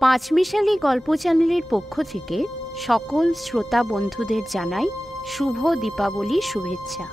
পাঁচমিশালি গল্প চ্যানেলের পক্ষ থেকে সকল শ্রোতা বন্ধুদের জানাই শুভ দীপাবলি শুভেচ্ছা।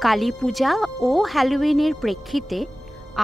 কালী পূজা ও হ্যালোউইনের প্রেক্ষিতে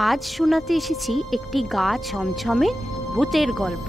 আজ শোনাতে এসেছি একটি গা ছমছমে ভূতের গল্প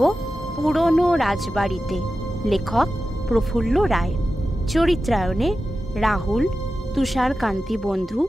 পুরনো রাজবাড়িতে। লেখক প্রফুল্ল রায়। চরিত্রায়নে রাহুল, তুষারকান্তি বন্ধু,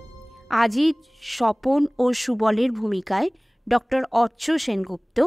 আজিজ, স্বপন ও সুবলের ভূমিকায় ডক্টর অর্চ সেনগুপ্ত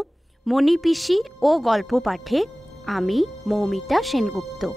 মণিপিসি ও গল্প পাঠে আমি মৌমিতা সেনগুপ্ত।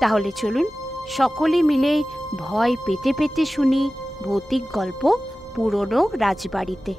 তাহলে চলুন সকলে মিলে ভয় পেতে পেতে শুনি ভৌতিক গল্প পুরনো রাজবাড়িতে।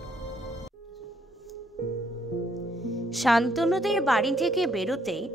শান্তনুদের বাড়ি থেকে বেরোতেই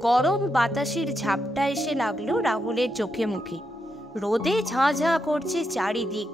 গরম বাতাসের ঝাপটা এসে লাগল রাহুলের চোখে মুখে। রোদে ঝাঁ ঝাঁ করছে চারিদিক।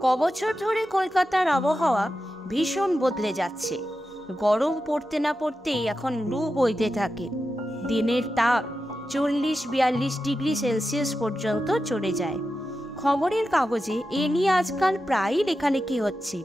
কবছর ধরে কলকাতার আবহাওয়া ভীষণ বদলে যাচ্ছে। গরম পড়তে না পড়তেই এখন লু বইতে থাকে। দিনের তাপ চল্লিশ বিয়াল্লিশ ডিগ্রি সেলসিয়াস পর্যন্ত চলে যায়। খবরের কাগজে এ নিয়ে আজকাল প্রায়ই লেখালেখি হচ্ছে।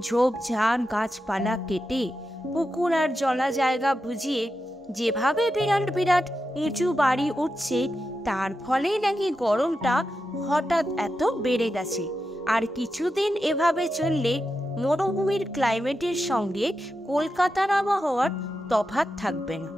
ঝোপঝাড় গাছপালা কেটে পুকুর আর জলা জায়গা বুঝিয়ে যেভাবে বিরাট বিরাট উঁচু বাড়ি উঠছে, তার ফলে নাকি গরমটা হঠাৎ এত বেড়ে গেছে। আর কিছুদিন এভাবে চললে মরুভূমির ক্লাইমেটের সঙ্গে কলকাতার আবহাওয়ার তফাত থাকবে না।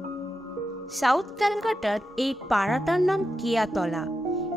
সাউথ ক্যালকাটার এই পাড়াটার নাম কিয়াতলা।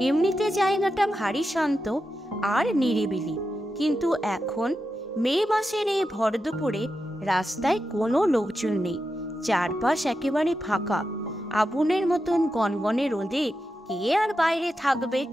এমনিতে জায়গাটা ভারী শান্ত আর নিরিবিলি। কিন্তু এখন মে মাসের এই ভর দুপুরে রাস্তায় কোনো লোকজন নেই। চারপাশ একেবারে ফাঁকা। আগুনের মতন গনগনে রোদে কে আর বাইরে থাকবে?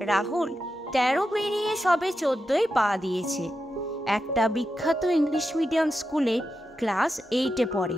রাহুল, তেরো পেরিয়ে সবে চোদ্দই পা দিয়েছে। একটা বিখ্যাত ইংলিশ মিডিয়াম স্কুলে ক্লাস এইটে পড়ে।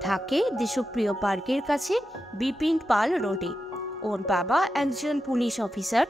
থাকে দেশপ্রিয় পার্কের কাছে বিপিন পাল রোডে। ওর বাবা একজন পুলিশ অফিসার।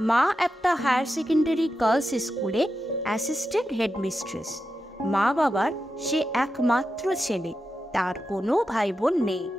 মা একটা হায়ার সেকেন্ডারি গার্লস স্কুলে অ্যাসিস্ট্যান্ট হেডমিস্ট্রেস। মা বাবার সে একমাত্র ছেলে, তার কোনো ভাই বোন নেই।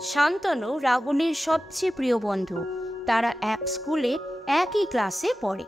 শান্তনু রাহুলের সবচেয়ে প্রিয় বন্ধু। তারা এক স্কুলে একই ক্লাসে পড়ে।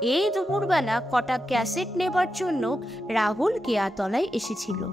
এই দুপুরবেলা কটা ক্যাসেট নেবার জন্য রাহুল কেয়াতলায় এসেছিল।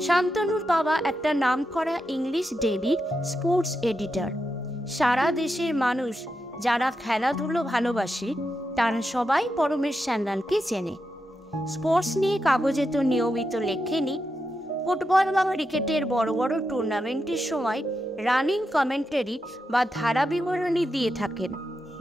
শান্তনুর বাবা একটা নাম করা ইংলিশ ডেইলির স্পোর্টস এডিটর। সারা দেশের মানুষ যারা খেলাধুলো ভালোবাসে, তারা সবাই পরমেশ স্যান্ডালকে চেনে। স্পোর্টস নিয়ে কাগজে তো নিয়মিত লেখেনি। ফুটবল বা ক্রিকেটের বড় বড় টুর্নামেন্টের সময় রানিং কমেন্টারি বা ধারা বিবরণী দিয়ে থাকেন।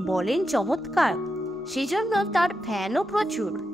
বলেন চমৎকার। সেজন্য তার ফ্যানও প্রচুর।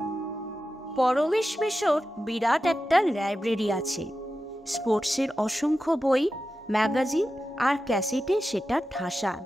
পরমেশ মিশর বিরাট একটা লাইব্রেরি আছে। স্পোর্টসের অসংখ্য বই, ম্যাগাজিন আর ক্যাসেটে সেটা ঠাসা।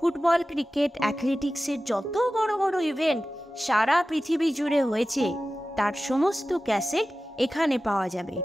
ফুটবল, ক্রিকেট, অ্যাথলেটিক্সের যত বড় বড় ইভেন্ট সারা পৃথিবী জুড়ে হয়েছে, তার সমস্ত ক্যাসেট এখানে পাওয়া যাবে।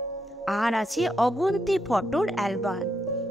আর আছে অগন্তি ফটোর অ্যালবাম।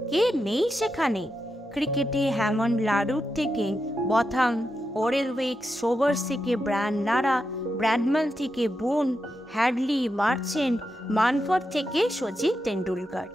কে নেই সেখানে? ক্রিকেটে হ্যামন লাডুর থেকে বথাম ওরেলউইক সোভার্স থেকে ব্র্যান্ড নারা ব্র্যাডম্যান থেকে বুন হ্যাডলি মার্চেন্ট মানফর থেকে সচিন তেন্ডুলকার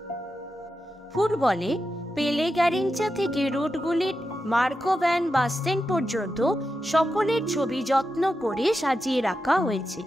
ফুটবলে পেলে গ্যারিঞ্চা থেকে রুটগুলির মার্কো ভ্যান বাস্টেন পর্যন্ত সকলের ছবি যত্ন করে সাজিয়ে রাখা হয়েছে।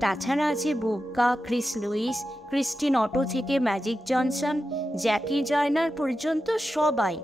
তাছাড়া আছে বুক্কা ক্রিস লুইস, ক্রিস্টিন অটো থেকে ম্যাজিক জনসন, জ্যাকি জয়নার পর্যন্ত সবাই।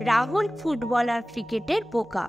রাহুল ফুটবলার ক্রিকেটের পোকা।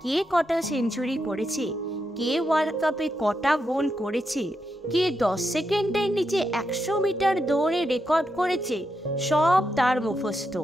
কে কটা সেঞ্চুরি করেছে? কে ওয়ার্ল্ড কাপে কটা গোল করেছে? কে দশ সেকেন্ডের নিচে একশো মিটার দৌড়ে রেকর্ড করেছে? সব তার মুখস্থ।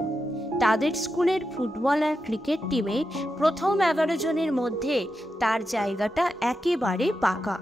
তাদের স্কুলের ফুটবল আর ক্রিকেট টিমে প্রথম এগারো জনের মধ্যে তার জায়গাটা একেবারে পাকা।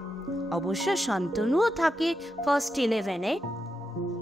অবশ্য শান্তনুও থাকে ফার্স্ট ইলেভেনে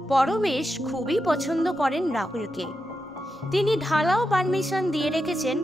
পরমেশ খুবই পছন্দ করেন রাহুলকে। তিনি ঢালাও পারমিশন দিয়ে রেখেছেন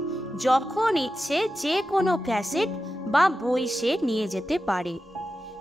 যখন ইচ্ছে যে কোনো ক্যাসেট বা বই সে নিয়ে যেতে পারে।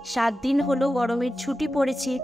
সাত দিন হলো গরমের ছুটি পড়েছে।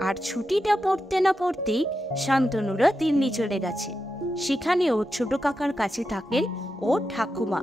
আর ছুটিটা পড়তে না পড়তেই শান্তনুরা দিল্লি চলে গেছে। সেখানেও ছোট কাকার কাছে থাকেন ও ঠাকুমা।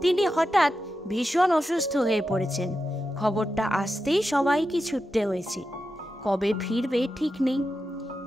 তিনি হঠাৎ ভীষণ অসুস্থ হয়ে পড়েছেন। খবরটা আসতেই সবাইকে ছুটতে হয়েছে। কবে ফিরবে ঠিক নেই।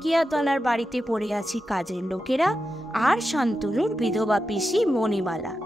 কিয়াতলার বাড়িতে পড়ে আছি কাজের লোকেরা আর শান্তনুর বিধবা পিসি মণিমালা।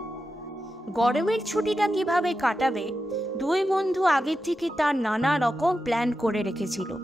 গরমের ছুটিটা কীভাবে কাটাবে, দুই বন্ধু আগের থেকে তার নানা রকম প্ল্যান করে রেখেছিল।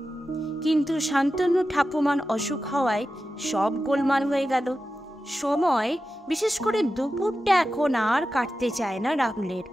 কিন্তু শান্তনু ঠাকুমার অসুখ হওয়ায় সব গোলমাল হয়ে গেল। সময়, বিশেষ করে দুপুরটা এখন আর কাটতে চায় না রাহুলের।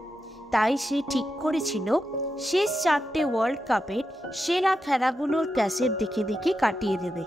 তাই সে ঠিক করেছিল শেষ চারটে ওয়ার্ল্ড কাপের সেরা খেলাগুলোর ক্যাসেট দেখে দেখে কাটিয়ে দেবে।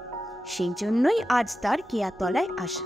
সেই জন্যই আজ তার কেয়াতলায় আসা।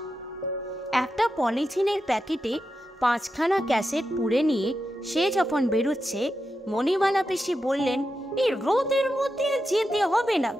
একটা পলিথিনের প্যাকেটে পাঁচখানা ক্যাসেট পুড়ে নিয়ে সে যখন বেরোচ্ছে মণিমালা পেশি বললেন এই রোদের মধ্যে যেতে হবে না।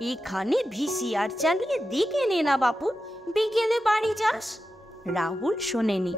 এখানে ভিসিআর চালিয়ে দেখে নে না বাপু বিকেলে বাড়ি যাস। রাহুল শোনেনি।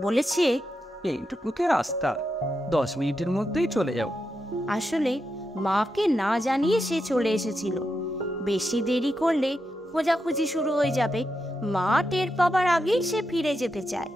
বলেছে এইটুকুতে রাস্তা দশ মিনিটের মধ্যেই চলে যাও। আসলে মাকে না জানিয়ে সে চলে এসেছিল। বেশি দেরি করলে খোঁজাখুঁজি শুরু হয়ে যাবে। মা টের পাবার আগেই সে ফিরে যেতে চায়।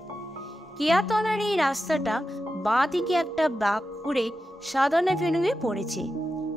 কেয়াতলার এই রাস্তাটা বাঁ দিকে একটা বাঘ ঘুরে সাধন অ্যাভিনিউয়ে পড়েছে।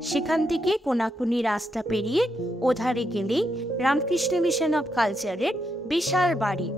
সেখান থেকে কোনাকুনি রাস্তা পেরিয়ে ওধারে গেলেই রামকৃষ্ণ মিশন অফ কালচারের বিশাল বাড়ি।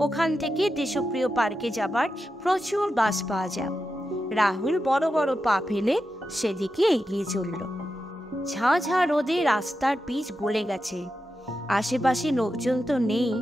ওখান থেকে দেশপ্রিয় পার্কে যাবার প্রচুর বাস পাওয়া যায়। রাহুল বড় বড় পা ফেলে সেদিকে এগিয়ে চলল। ঝাঁ ঝাঁ রোদে রাস্তার পিচ গলে গেছে। আশেপাশে লোকজন তো নেই,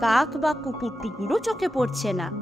কাক বা কুকুর কুকুরটুকুরও চোখে পড়ছে না।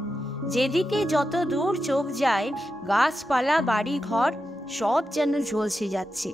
যেদিকে যত দূর চোখ যায়, গাছপালা বাড়ি ঘর সব যেন ঝলসে যাচ্ছে।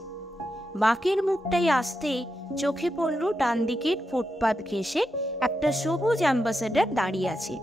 বাকের মুখটাই আসতেই চোখে পড়ল ডান দিকের ফুটপাত ঘেসে একটা সবুজ অ্যাম্বাসেডার দাঁড়িয়ে আছে।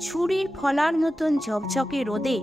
ছুরির ফলার মতন ঝকঝকে রোদে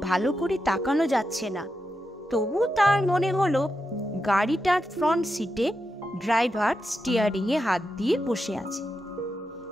ভালো করে তাকানো যাচ্ছে না। তবু তার মনে হলো গাড়িটার ফ্রন্ট সিটে ড্রাইভার স্টিয়ারিংয়ে হাত দিয়ে বসে আছে।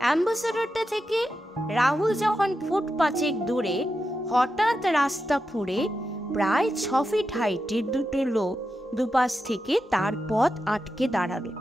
অ্যাম্বাসেডরটা থেকে রাহুল যখন ফুট পাঁচেক দূরে হঠাৎ রাস্তা ফুঁড়ে প্রায় ছ ফিট হাইটের দুটো লোক দুপাশ থেকে তার পথ আটকে দাঁড়াবে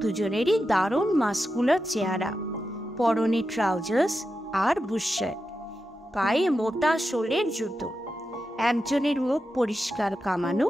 দুজনেরই দারুণ মাস্কুলার চেহারা, পরনে ট্রাউজার্স আর বুশার্ট পায়ে মোটা শোলের জুতো, একজনের মুখ পরিষ্কার কামানো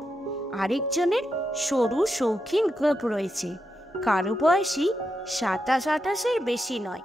আরেকজনের সরু শৌখিন গোপ রয়েছে। কারও বয়সী সাতাশ আঠাশের বেশি নয়।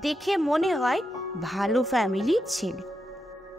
দেখে মনে হয় ভালো ফ্যামিলির ছেলে।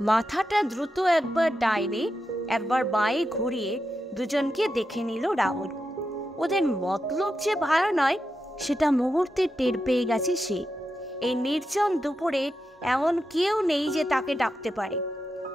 মাথাটা দ্রুত একবার ডাইনে, একবার বাঁয়ে ঘুরিয়ে দুজনকে দেখে নিল রাহুল। ওদের মতলব যে ভালো নয়, সেটা মুহূর্তে টের পেয়ে গেছে সে। এই নির্জন দুপুরে এমন কেউ নেই যে তাকে ডাকতে পারে।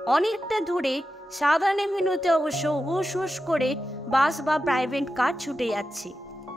অনেকটা দূরে সাদা এভিনিউতে অবশ্য হুস করে বাস বা প্রাইভেট কার ছুটে যাচ্ছে।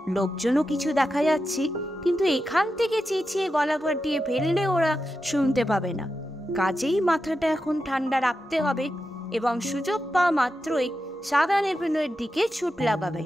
লোকজনও কিছু দেখা যাচ্ছে, কিন্তু এখান থেকে চেঁচিয়ে গলা ফাটিয়ে ফেললে ওরা শুনতে পাবে না। কাজেই মাথাটা এখন ঠান্ডা রাখতে হবে এবং সুযোগ পাওয়া মাত্রই সাদা এভিনিউয়ের দিকে ছুট লাগাবে।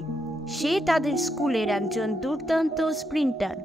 সে তাদের স্কুলের একজন দুর্দান্ত স্প্রিন্টার।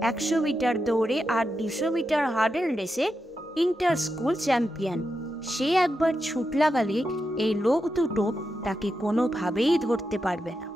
একশো মিটার দৌড়ে আর দুশো মিটার হার্ডেল রেসে ইন্টার স্কুল চ্যাম্পিয়ন। সে একবার ছুট লাগালে এই লোক দুটো তাকে কোনোভাবেই ধরতে পারবে না।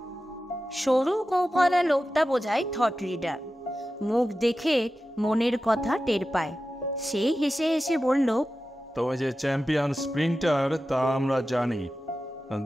সরু কৌফলা লোকটা বোঝায় থট রিডার মুখ দেখে মনের কথা টের পায়। সে হেসে হেসে বলল তবে যে চ্যাম্পিয়ন স্প্রিন্টার তা আমরা জানি।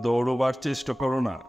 দৌড়বার চেষ্টা করো না।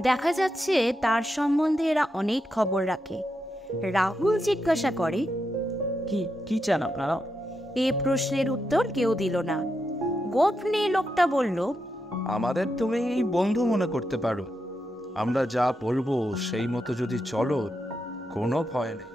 দেখা যাচ্ছে তার সম্বন্ধে এরা অনেক খবর রাখে। রাহুল জিজ্ঞাসা করে কি কি চান আপনারা এ প্রশ্নের উত্তর কেউ দিল না। গোপনে লোকটা বলল আমাদের তুমি বন্ধু মনে করতে পারো। আমরা যা বলব সেই মতো যদি চলো কোনো ভয় নেই।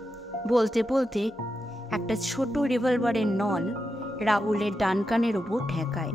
বলতে বলতে একটা ছোট রিভলভারের নল রাহুলের ডান কানের ওপর ঠেকায়।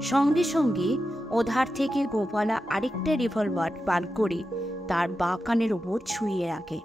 সঙ্গে সঙ্গে ওধার থেকে গোপালা আরেকটা রিভলভার বার করে তার বা কানের ওপর ছুঁয়ে রাখে।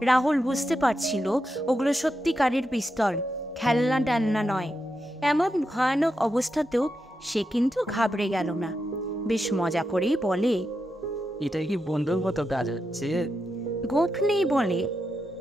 রাহুল বুঝতে পারছিল ওগুলো সত্যিকারের পিস্তল খেলনা টালনা নয়। এমন ভয়ানক অবস্থাতেও সে কিন্তু ঘাবড়ে গেল না। বেশ মজা করেই বলে এটা কি বন্ধুর মতো কাজ হচ্ছে? গোখলেই বলে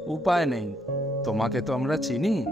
উপায় নেই। তোমাকে তো আমরা চিনি।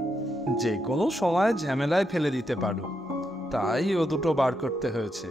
যে কোনো সময় ঝামেলায় ফেলে দিতে পারো। তাই ও দুটো বার করতে হয়েছে।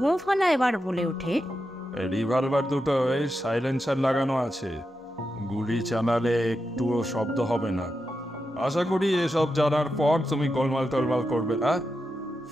গোফালা এবার বলে ওঠে রিভলভার দুটোয় সাইলেন্সার লাগানো আছে। গুলি চালালে একটুও শব্দ হবে না। আশা করি এসব জানার পর তুমি গোলমাল টলমাল করবে না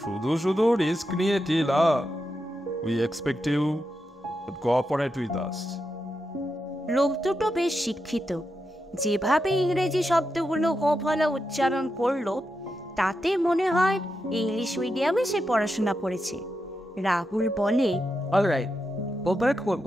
শুধু শুধু রিস্ক নিয়ে কি লাভ we expect you cooperate with us লোক দুটো বেশ শিক্ষিত। যেভাবে ইংরেজি শব্দগুলো গোফালা উচ্চারণ করল তাতে মনে হয় ইংলিশ মিডিয়ামে সে পড়াশোনা করেছে। রাহুল বলে অলরাইট কোপারেট করব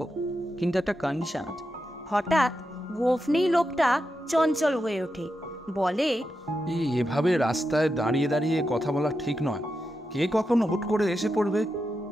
কিন্তু একটা কন্ডিশন আছে। হঠাৎ গোফনি লোকটা চঞ্চল হয়ে ওঠে। বলে এই এভাবে রাস্তায় দাঁড়িয়ে দাঁড়িয়ে কথা বলা ঠিক নয়। কে কখনো হুট করে এসে পড়বে?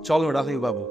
চলো রাহুল বাবু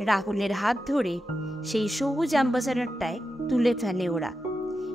রাহুলের হাত ধরে সেই সবুজ অ্যাম্বাসাডারটায় তুলে ফেলে ওরা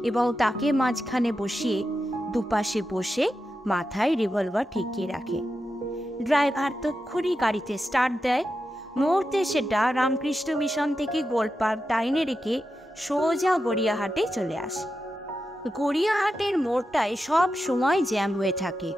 এবং তাকে মাঝখানে বসিয়ে দুপাশে বসে মাথায় রিভলভার ঠেকিয়ে রাখে। ড্রাইভার তক্ষুনি গাড়িতে স্টার্ট দেয়। মুহূর্তে সেটা রামকৃষ্ণ মিশন থেকে গোলপার্ক ডাইনে রেখে সোজা গড়িয়াহাটে চলে আসে। গড়িয়াহাটের মোড়টায় সব সময় জ্যাম হয়ে থাকে।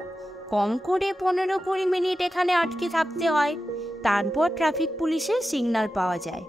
কম করে পনেরো কুড়ি মিনিট এখানে আটকে থাকতে হয়। তারপর ট্রাফিক পুলিশের সিগন্যাল পাওয়া যায়।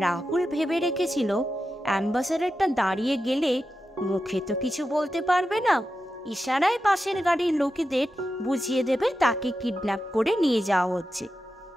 রাহুল ভেবে রেখেছিল, অ্যাম্বাসাডারটা দাঁড়িয়ে গেলে মুখে তো কিছু বলতে পারবে না। ইশারায় পাশের গাড়ির লোকেদের বুঝিয়ে দেবে তাকে কিডন্যাপ করে নিয়ে যাওয়া হচ্ছে।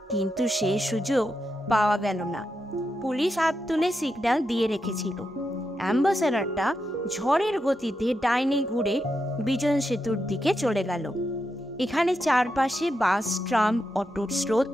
কিন্তু সে সুযোগ পাওয়া গেল না। পুলিশ হাত তুলে সিগন্যাল দিয়ে রেখেছিল। অ্যাম্বাসাডারটা ঝড়ের গতিতে ডাইনে ঘুরে বিজন সেতুর দিকে চলে গেল। এখানে চারপাশে বাস, ট্রাম, অটোর স্রোত,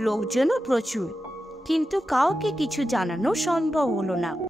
লোকজনও প্রচুর। কিন্তু কাউকে কিছু জানানো সম্ভব হলো না।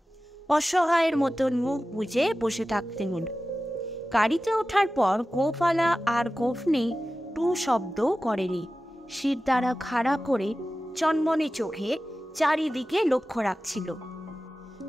অসহায়ের মতন মুখ বুঝে বসে থাকতে হল। গাড়িতে ওঠার পর গোফালা আর গোফনি টু শব্দও করেনি। শির দ্বারা খাড়া করে চন্মনে চোখে চারিদিকে লক্ষ্য রাখছিল।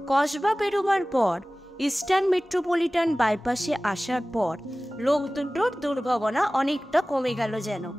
কসবা পেরোবার পর, ইস্টার্ন মেট্রোপলিটন বাইপাসে আসার পর লোক দুটোর দুর্ভাবনা অনেকটা কমে গেল যেন।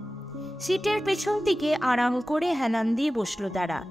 সিটের পেছন দিকে আরাম করে হেলান দিয়ে বসল তারা।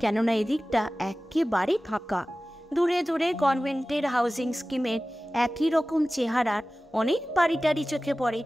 কেননা এদিকটা একেবারে ফাঁকা। দূরে দূরে গভর্নমেন্টের হাউজিং স্কিমের একই রকম চেহারার অনেক বাড়িটারি চোখে পড়ে।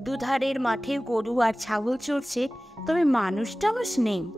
দুধারের মাঠে গরু আর ছাগল চড়ছে তবে মানুষ টানুষ নেই।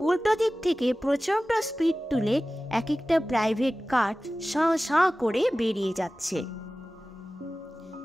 উল্টো দিক থেকে প্রচণ্ড স্পিড তুলে এক একটা প্রাইভেট কার সাঁ সাঁ করে বেরিয়ে যাচ্ছে।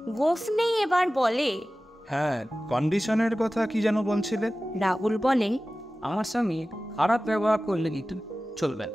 গোফনে এবার বলে হ্যাঁ কন্ডিশনের কথা কি যেন বলছিলে? রাহুল বলে আমার সঙ্গে খারাপ ব্যবহার করলে কিন্তু চলবে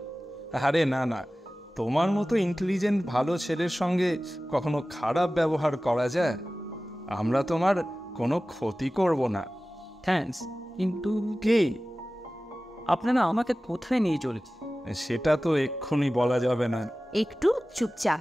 আরে না না তোমার মতো ইন্টেলিজেন্ট ভালো ছেলের সঙ্গে কখনো খারাপ ব্যবহার করা যায়? আমরা তোমার কোনো ক্ষতি করব না। থ্যাঙ্কস কিন্তু কে? আপনারা আমাকে কোথায় নিয়ে চলেছে সেটা তো এক্ষুনি বলা যাবে না। একটু চুপচাপ।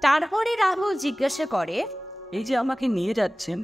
তারপরে রাহুল জিজ্ঞাসা করে এই যে আমাকে নিয়ে যাচ্ছেন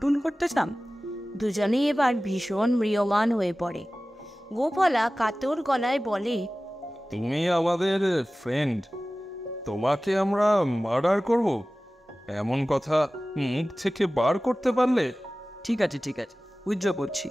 টুন করতে চান? দুজনেই এবার ভীষণ ম্রিয়মান হয়ে পড়ে। গোপালা কাতর গলায় বলে তুমি আমাদের ফ্রেন্ড তোমাকে আমরা মার্ডার করব? এমন কথা মুখ থেকে বার করতে পারলে ঠিক আছে ঠিক আছে উজ্জ্ব করছি।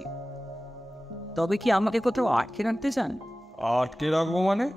তবে কি আমাকে কোথাও আটকে রাখতে চান? আটকে রাখব মানে?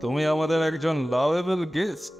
তুমি আমাদের একজন লাভেবল গেস্ট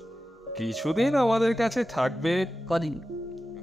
কিছুদিন আমাদের কাছে থাকবে। কদিন?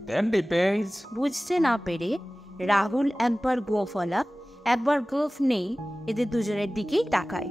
দেন ডিপেন্ডস বুঝতে না পেরে রাহুল একবার গোফলা একবার গোফ নেই এদের দুজনের দিকেই তাকায়।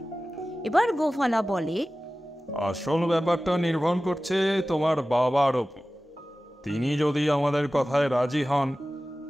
এবার গোফলা বলে আসল ব্যাপারটা নির্ভর করছে তোমার বাবার ওপর। তিনি যদি আমাদের কথায় রাজি হন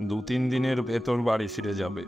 দু তিন দিনের ভেতর বাড়ি ফিরে যাবে।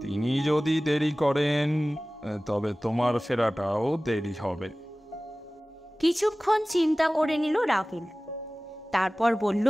তিনি যদি দেরি করেন তবে তোমার ফেরাটাও দেরি হবে। কিছুক্ষণ চিন্তা করে নিল রাহুল তারপর বলল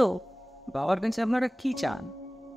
বাবার কাছে আপনারা কি চান?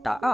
টাকা?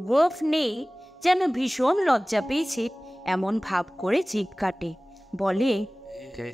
গোফ নেই যেন ভীষণ লজ্জা পেয়েছে এমন ভাব করে জিভ কাটে। বলে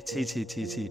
ছি ছি ছি ছি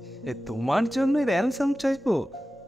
তোমার জন্য র্যানসাম চাইব?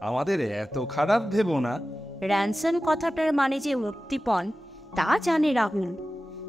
আমাদের এত খারাপ ভেবো না। র্যানসন কথাটার মানে যে মুক্তিপণ তা জানে রাহুল।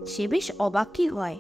সে বেশ অবাকই হয়।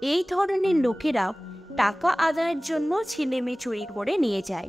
এই ধরনের লোকেরা টাকা আদায়ের জন্য ছেলে মেয়ে চুরি করে নিয়ে যায়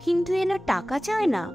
কিন্তু এরা টাকা চায় না।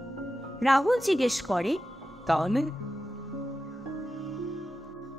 রাহুল জিজ্ঞেস করে তাহলে?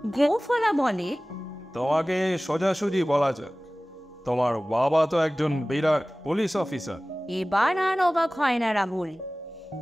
গোফলা বলে তোমাকে সোজাসুজি বলা যাক তোমার বাবা তো একজন বিরাট পুলিশ অফিসার। এবার আর অবাক হয় না রাহুল।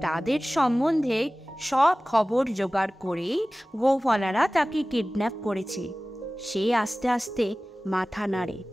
তাদের সম্বন্ধে সব খবর জোগাড় করেই গোফলারা তাকে কিডন্যাপ করেছে। সে আস্তে আস্তে মাথা নাড়ে।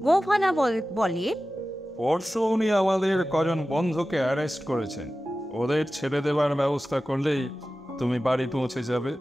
গোফলা বল- পরশু উনি আমাদের কজন বন্ধুকে অ্যারেস্ট করেছেন। ওদের ছেড়ে দেবার ব্যবস্থা করলেই তুমি বাড়ি পৌঁছে যাবে।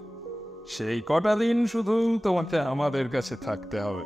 সেই কটা দিন শুধু তোমাকে আমাদের কাছে থাকতে হবে।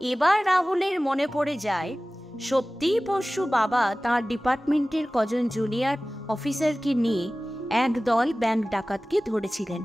এবার রাহুলের মনে পড়ে যায় সত্যিই পরশু বাবা তার ডিপার্টমেন্টের কজন জুনিয়র অফিসারকে নিয়ে এক দল ব্যাংক ডাকাতকে ধরেছিলেন।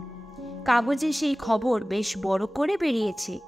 কাগজে সেই খবর বেশ বড় করে বেরিয়েছে।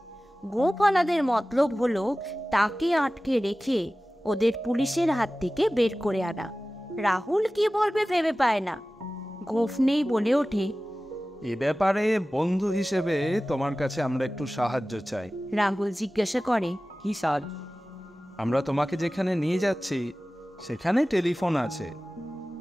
গোপালাদের মতলব হলো তাকে আটকে রেখে ওদের পুলিশের হাত থেকে বের করে আনা। রাহুল কি বলবে ভেবে পায় না। গোফ নেই বলে ওঠে। এ ব্যাপারে বন্ধু হিসেবে তোমার কাছে আমরা একটু সাহায্য চাই। রাহুল জিজ্ঞাসা করে কি সাজ আমরা তোমাকে যেখানে নিয়ে যাচ্ছি সেখানে টেলিফোন আছে।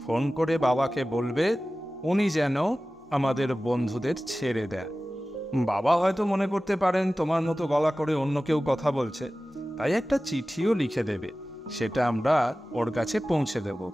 ফোন করে বাবাকে বলবে, উনি যেন আমাদের বন্ধুদের ছেড়ে দেন। বাবা হয়তো মনে করতে পারেন, তোমার মতো গলা করে অন্য কেউ কথা বলছে। তাই একটা চিঠিও লিখে দেবে, সেটা আমরা ওর কাছে পৌঁছে দেব।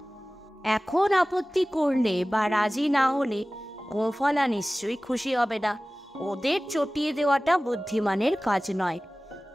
এখন আপত্তি করলে বা রাজি না হলে গোফালা নিশ্চয়ই খুশি হবে না। ওদের চটিয়ে দেওয়াটা বুদ্ধিমানের কাজ নয়।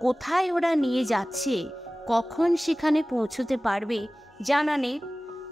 কোথায় ওরা নিয়ে যাচ্ছে, কখন সেখানে পৌঁছতে পারবে, জানা নেই।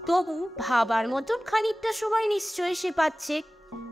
তবু ভাবার মতন খানিকটা সময় নিশ্চয়ই সে পাচ্ছে।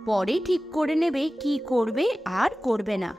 পরে ঠিক করে নেবে কি করবে আর করবে না।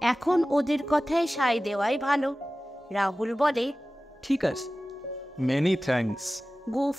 এখন ওদের কথায় সায় দেওয়াই ভালো। রাহুল বলে ঠিক আছে। মেনি থ্যাঙ্কস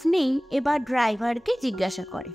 নেই এবার ড্রাইভারকে জিজ্ঞাসা করে।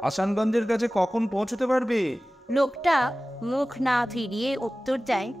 আসানগঞ্জের কাছে কখন পৌঁছতে পারবে? লোকটা মুখ না ফিরিয়ে উত্তর দেয়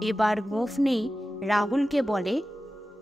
এবার গোফনি রাহুলকে বলে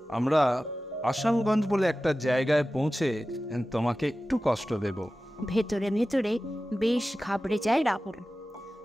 আমরা আসামগঞ্জ বলে একটা জায়গায় পৌঁছে তোমাকে একটু কষ্ট দেব। ভেতরে ভেতরে বেশ ঘাবড়ে যায় রাহুল।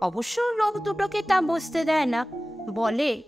অবশ্য লোক দুটোকে তা বুঝতে দেয় না বলে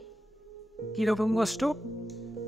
কীরকম কষ্ট?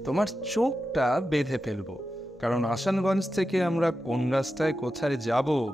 তোমার চোখটা বেঁধে ফেলব কারণ আসানগঞ্জ থেকে আমরা কোন রাস্তায় কোথায় যাব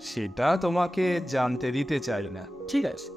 সেটা তোমাকে জানতে দিতে চাই না। ঠিক আছে।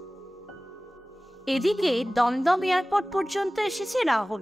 এদিকে দমদম এয়ারপোর্ট পর্যন্ত এসেছে রাহুল।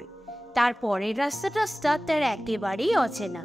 তারপরের রাস্তা টাস্তা তার একেবারেই অচেনা।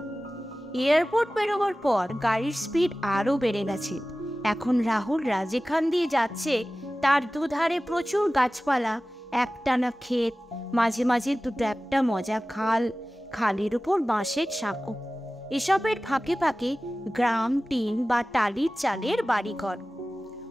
এয়ারপোর্ট বেরোবার পর গাড়ির স্পিড আরও বেড়ে গেছে। এখন রাহুলরা যেখান দিয়ে যাচ্ছে, তার দুধারে প্রচুর গাছপালা, একটানা ক্ষেত, মাঝে মাঝে দুটো একটা মজা খাল, খালের উপর বাঁশের সাঁকো। এসবের ফাঁকে ফাঁকে গ্রাম, টিন বা টালির চালের বাড়িঘর।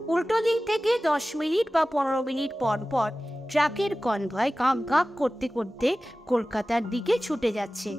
উল্টো দিক থেকে দশ মিনিট বা পনেরো মিনিট পর পর ট্রাকের কনভয় গাঁক গাঁক করতে করতে কলকাতার দিকে ছুটে যাচ্ছে।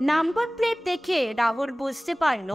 নাম্বার প্লেট দেখে রাহুল বুঝতে পারল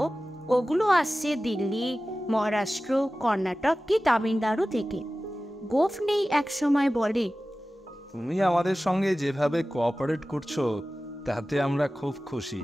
ওগুলো আসছে দিল্লি মহারাষ্ট্র কর্ণাটক কি তামিলনাড়ু থেকে। গোফ নেই এক সময় বলে তুমি আমাদের সঙ্গে যেভাবে কোঅপারেট করছ তাতে আমরা খুব খুশি।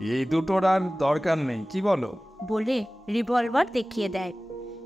এই দুটোর আর দরকার নেই কি বলো? বলে রিভলভার দেখিয়ে দেয়।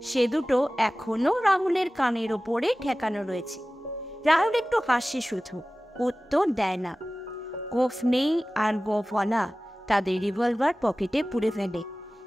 সে দুটো এখনও রাহুলের কানের ওপরে ঠেকানো রয়েছে। রাহুল একটু হাসে শুধু। উত্তর দেয় না। গোফ নেই আর গোফওয়ালা তাদের রিভলভার পকেটে পুড়ে ফেলে।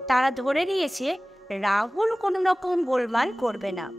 তারা ধরে নিয়েছে রাহুল কোনো রকম গোলমাল করবে না।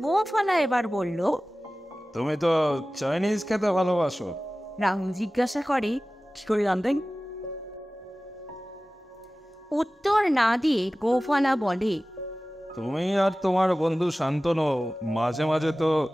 গোফওয়ালা এবার বলল তুমি তো চাইনিজ খেতে ভালোবাসো। রাহুল জিজ্ঞাসা করে কি করে জানতেন? উত্তর না দিয়ে গোফওয়ালা বলে তুমি আর তোমার বন্ধু শান্তনু মাঝে মাঝে তো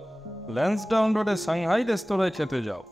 ল্যান্সডাউন রোডে সাংহাই রেস্তোরাঁয় খেতে যাও।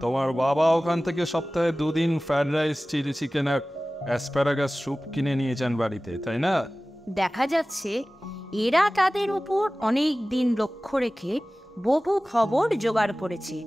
তোমার বাবা ওখান থেকে সপ্তাহে দুদিন ফ্রাইড রাইস চিলি চিকেন আর অ্যাসপ্যারাগাস স্যুপ কিনে নিয়ে যান বাড়িতে তাই না? দেখা যাচ্ছে এরা তাদের উপর অনেক দিন লক্ষ্য রেখে বহু খবর জোগাড় করেছে।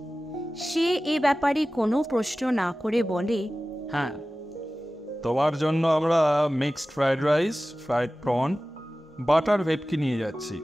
সে এ ব্যাপারে কোনো প্রশ্ন না করে বলে হ্যাঁ। তোমার জন্য আমরা mixed fried rice fried prawn butter bhetki নিয়ে যাচ্ছি।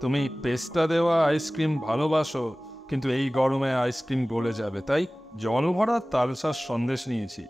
তুমি পেস্তা দেওয়া আইসক্রিম ভালোবাসো কিন্তু এই গরমে আইসক্রিম গলে যাবে তাই জল ভরা তালসার সন্দেশ নিয়েছি।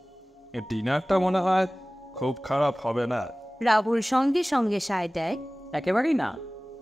এ ডিনারটা মনে হয় খুব খারাপ হবে না। রাহুল সঙ্গে সঙ্গে সায় দেয়। একেবারেই না।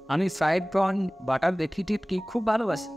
আমি ফ্রাইড প্রন বাটার দেখি টিটকি খুব ভালোবাসি।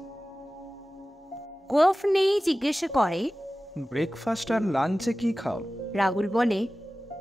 গোফ নেই জিজ্ঞেস করে। ব্রেকফাস্ট আর লাঞ্চে কি খাও? রাহুল বলে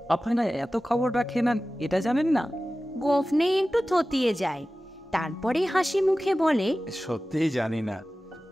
আপনারা এত খবর রাখেন না এটা জানেন না? গোফ নেই একটু থতিয়ে যায়। তারপরে হাসি মুখে বলে সত্যিই জানি না।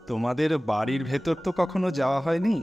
তোমাদের বাড়ির ভেতর তো কখনো যাওয়া হয়নি।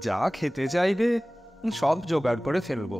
যা খেতে চাইবে সব জোগাড় করে ফেলব।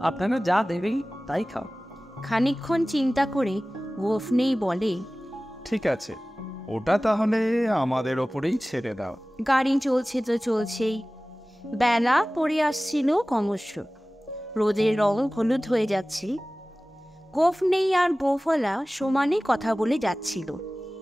আপনারা যা দেবেন তাই খাও। খানিকক্ষণ চিন্তা করে গোফ নেই বলে ঠিক আছে ওটা তাহলে আমাদের ওপরেই ছেড়ে দাও। গাড়ি চলছে তো চলছেই। বেলা পড়ে আসছিল ক্রমশ। রোদের রং হলুদ হয়ে যাচ্ছে। গোফ নেই আর গোফলা সমানে কথা বলে যাচ্ছিল।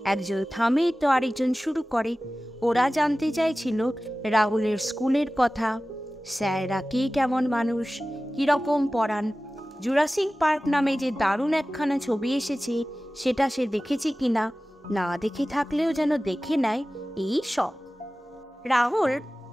একজন থামে তো আরেকজন শুরু করে। ওরা জানতে চাইছিল রাহুলের স্কুলের কথা। স্যাররা কে কেমন মানুষ, কীরকম পড়ান জুরাসিং পার্ক নামে যে দারুণ একখানা ছবি এসেছে, সেটা সে দেখেছে কিনা, না দেখে থাকলেও যেন দেখে নেয়, এই সব। রাহুল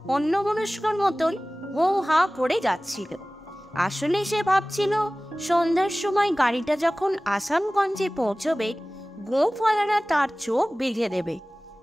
অন্যমনস্কর মতন হো হা করে যাচ্ছিল। আসলে সে ভাবছিল, সন্ধ্যার সময় গাড়িটা যখন আসামগঞ্জে পৌঁছবে গোফলারা তার চোখ বেঁধে দেবে।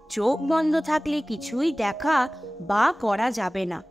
চোখ বন্ধ থাকলে কিছুই দেখা বা করা যাবে না।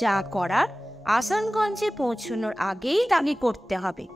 যা করার আসানগঞ্জে পৌঁছানোর আগেই তাকে করতে হবে।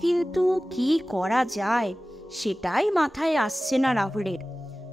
কিন্তু কি করা যায়, সেটাই মাথায় আসছে না রাহুলের।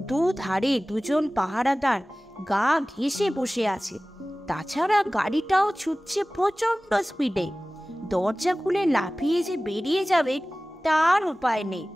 দুধারে দুজন পাহারাদার গা ঘেঁষে বসে আছে। তাছাড়া গাড়িটাও ছুটছে প্রচণ্ড স্পিডে দরজা খুলে লাফিয়ে যে বেরিয়ে যাবে তার উপায় নেই।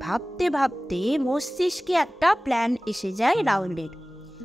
ভাবতে ভাবতে মস্তিষ্কে একটা প্ল্যান এসে যায় রাহুলের।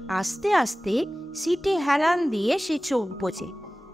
আস্তে আস্তে সিটে হেলান দিয়ে সে চোখ বোঝে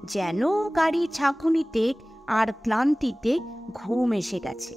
যেন গাড়ি ছাঁকুনিতে আর ক্লান্তিতে ঘুম এসে গেছে।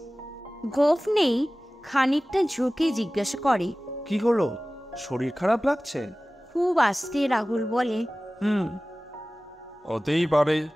গোফ নেই খানিকটা ঝুঁকে জিজ্ঞাসা করে কি হলো? শরীর খারাপ লাগছে? খুব আস্তে রাহুল বলে হুম হতেই পারে।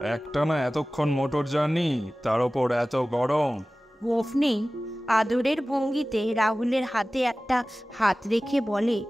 একটানা এতক্ষণ মোটর জার্নি তার ওপর এত গরম। গোফ নেই। আদরের ভঙ্গিতে রাহুলের হাতে একটা হাত রেখে বলে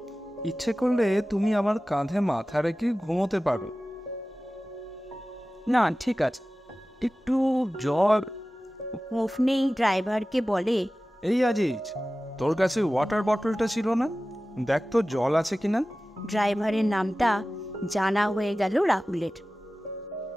ইচ্ছে করলে তুমি আমার কাঁধে মাথা রেখে ঘুমোতে পারো। না ঠিক আছে। একটু জল গোফ নেই ড্রাইভারকে বলে এই আজিজ তোর কাছে ওয়াটার বটলটা ছিল না? দেখ তো জল আছে কিনা। ড্রাইভারের নামটা জানা হয়ে গেল রাহুলের।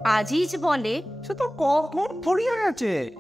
আজিজ বলে সে তো কখন ফুরিয়ে গেছে।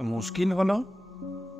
মুশকিল হলো।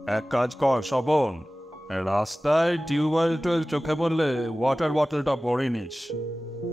এক কাজ কর স্বপন রাস্তায় টিউবওয়েল টুয়েল চোখে পড়লে ওয়াটার বটলটা ভরে নিস।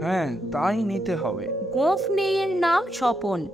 হ্যাঁ তাই নিতে হবে। গোফ নেইয়ের নাম স্বপন।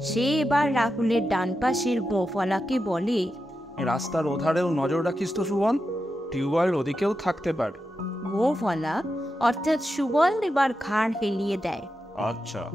সে এবার রাহুলের ডান পাশের গোফওয়ালাকে বলে রাস্তার ওধারেও নজর রাখিস তো সুবন। টিউবওয়েল ওদিকেও থাকতে পারে। গোফওয়ালা অর্থাৎ সুবল এবার ঘাড় হেলিয়ে দেয়। আচ্ছা।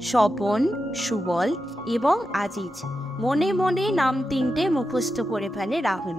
স্বপন সুবল এবং আজিজ। মনে মনে নাম তিনটে মুখস্থ করে ফেলে রাহুল।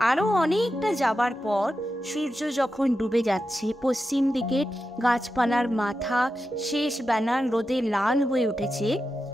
আরও অনেকটা যাবার পর সূর্য যখন ডুবে যাচ্ছে পশ্চিম দিকে গাছপালার মাথা শেষ ব্যানার রোদে লাল হয়ে উঠেছে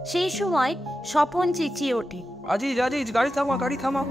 সেই সময় স্বপন চেঁচিয়ে ওঠে। আজিজ আজিজ গাড়ি থামা গাড়ি থামা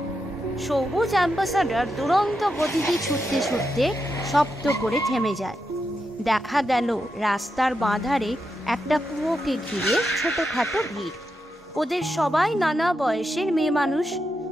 সবুজ অ্যাম্বাসাডার দুরন্ত গতিতে ছুটতে ছুটতে শব্দ করে থেমে যায়। দেখা গেল রাস্তার বাঁধারে একটা কুয়োকে ঘিরে ছোটখাটো ভিড়। ওদের সবাই নানা বয়সের মেয়ে মানুষ।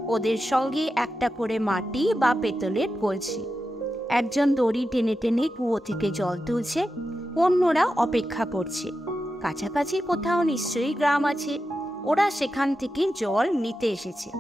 ওদের সঙ্গে একটা করে মাটি বা পেতলের কলসি। একজন দড়ি টেনে টেনে কুয়ো থেকে জল তুলছে, অন্যরা অপেক্ষা করছে। কাছাকাছি কোথাও নিশ্চয়ই গ্রাম আছে। ওরা সেখান থেকে জল নিতে এসেছে।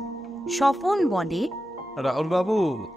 স্বপন বলে রাহুল বাবু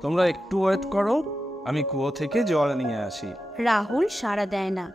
তোমরা একটু ওয়েট করো। আমি কুয়ো থেকে জল নিয়ে আসি। রাহুল সাড়া দেয় না।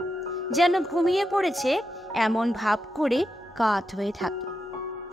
যেন ঘুমিয়ে পড়েছে, এমন ভাব করে কাত হয়ে থাকে।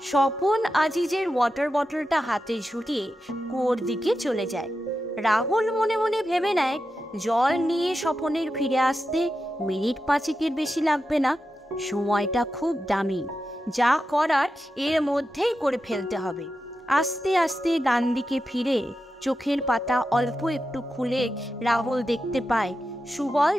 স্বপন আজিজের ওয়াটার বটলটা হাতে ঝুটিয়ে কুয়োর দিকে চলে যায়। রাহুল মনে মনে ভেবে নেয়, জল নিয়ে স্বপনের ফিরে আসতে মিনিট পাঁচেকের বেশি লাগবে না। সময়টা খুব দামি। যা করার এর মধ্যেই করে ফেলতে হবে। আস্তে আস্তে ডান দিকে ফিরে চোখের পাতা অল্প একটু খুলে রাহুল দেখতে পায়। সুবল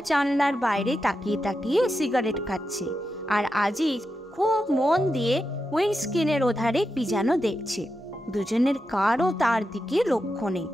জানলার বাইরে তাকিয়ে তাকিয়ে সিগারেট খাচ্ছে আর আজিজ খুব মন দিয়ে উইন্ডস্ক্রিনের ওধারে পিজানো দেখছে। দুজনের কারও তার দিকে লক্ষ্য নেই।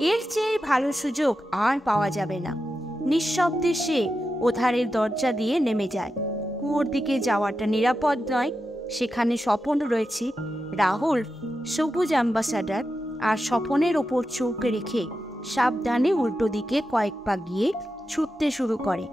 এর চেয়ে ভালো সুযোগ আর পাওয়া যাবে না। নিঃশব্দে সে ওধারের দরজা দিয়ে নেমে যায়। কুয়োর দিকে যাওয়াটা নিরাপদ নয়। সেখানে স্বপন রয়েছে। রাহুল সবুজ অ্যাম্বাসাডার। আর স্বপনের ওপর চোখ রেখে সাবধানে উল্টো দিকে কয়েক পা গিয়ে ছুটতে শুরু করে।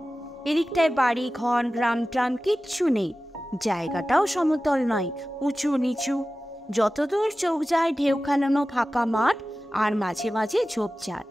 এদিকটায় বাড়ি, ঘর, গ্রাম, ট্রাম কিচ্ছু নেই। জায়গাটাও সমতল নয়, উঁচু নিচু। যতদূর চোখ যায় ঢেউ খেলানো ফাঁকা মাঠ আর মাঝে মাঝে ঝোপঝাড়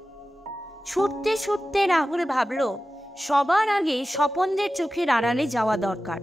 ছুটতে ছুটতে রাহুল ভাবল, সবার আগে স্বপনদের চোখের আড়ালে যাওয়া দরকার।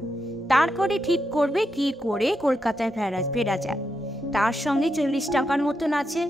তারপরে ঠিক করবে, কি করে কলকাতায় ফেরা ফেরা যায়। তার সঙ্গে চল্লিশ টাকার মতন আছে।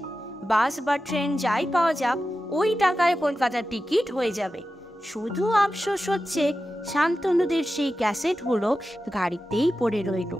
বাস বা ট্রেন যাই পাওয়া যাক, ওই টাকায় কলকাতার টিকিট হয়ে যাবে। শুধু আফসোস হচ্ছে, শান্তনুদের সেই ক্যাসেটগুলো গাড়িতেই পড়ে রইল।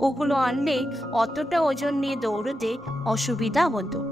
ওগুলো আনলে অতটা ওজন নিয়ে দৌড়তে অসুবিধা হতো।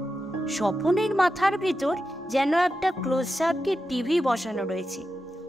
স্বপনের মাথার ভেতর যেন একটা ক্লোজ সার্কিট টিভি বসানো রয়েছে।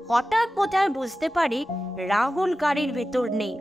হঠাৎ কোথায় বুঝতে পারে রাহুল গাড়ির ভেতর নেই।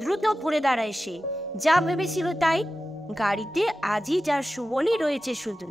দ্রুত ঘুরে দাঁড়ায় সে। যা ভেবেছিল তাই গাড়িতে আজই যার সুবলই রয়েছে শুধু।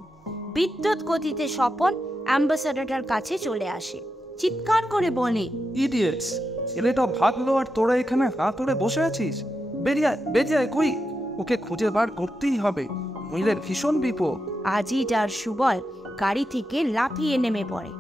বিদ্যুৎ গতিতে স্বপন অ্যাম্বাসাডারটার কাছে চলে আসে। চিৎকার করে বলে ইডিয়েটস ছেলেটা ভাগলো আর তোরা এখানে হাত ধরে বসে আছিস? বেরিয়ে বেরিয়ে কই? ওকে খুঁজে বার করতেই হবে। নইলে ভীষণ বিপদ। আজই যার সুবল গাড়ি থেকে লাফিয়ে নেমে পড়ে।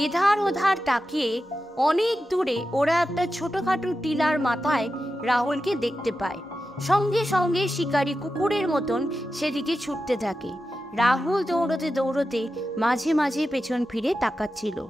এধার ওধার তাকিয়ে অনেক দূরে ওরা একটা ছোটখাটো টিলার মাথায় রাহুলকে দেখতে পায়। সঙ্গে সঙ্গে শিকারি কুকুরের মতন সেদিকে ছুটতে থাকে। রাহুল দৌড়তে দৌড়তে মাঝে মাঝে পেছন ফিরে তাকাচ্ছিল।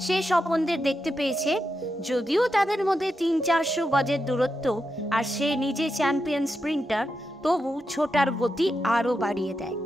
সে স্বপনদের দেখতে পেয়েছে, যদিও তাদের মধ্যে তিন চারশো গজের দূরত্ব আর সে নিজে চ্যাম্পিয়ন স্প্রিন্টার, তবু ছোটার গতি আরও বাড়িয়ে দেয়।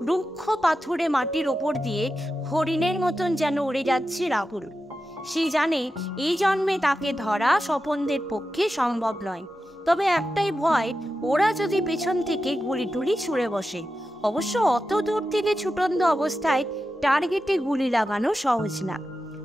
রুক্ষ পাথুরে মাটির ওপর দিয়ে হরিণের মতন যেন উড়ে যাচ্ছে রাহুল। সে জানে এই জন্মে তাকে ধরা স্বপনদের পক্ষে সম্ভব নয়। তবে একটাই ভয়, ওরা যদি পেছন থেকে গুলি টুলি ছুঁড়ে বসে। অবশ্য অত দূর থেকে ছুটন্দ অবস্থায় টার্গেটে গুলি লাগানো সহজ না।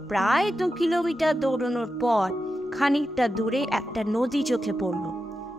প্রায় দু কিলোমিটার দৌড়ানোর পর খানিকটা দূরে একটা নদী চোখে পড়ল।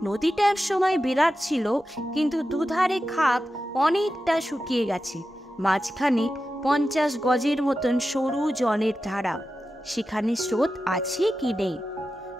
নদীটা এক সময় বিরাট ছিল, কিন্তু দুধারে খাত অনেকটা শুকিয়ে গেছে। মাঝখানে পঞ্চাশ গজের মতন সরু জলের ধারা। সেখানে স্রোত আছে কি নেই?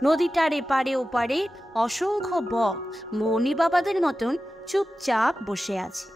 নদীটার এপারে ওপারে অসংখ্য বক মৌনি বাবাদের মতন চুপচাপ বসে আছে।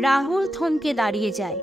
রাহুল থমকে দাঁড়িয়ে যায়।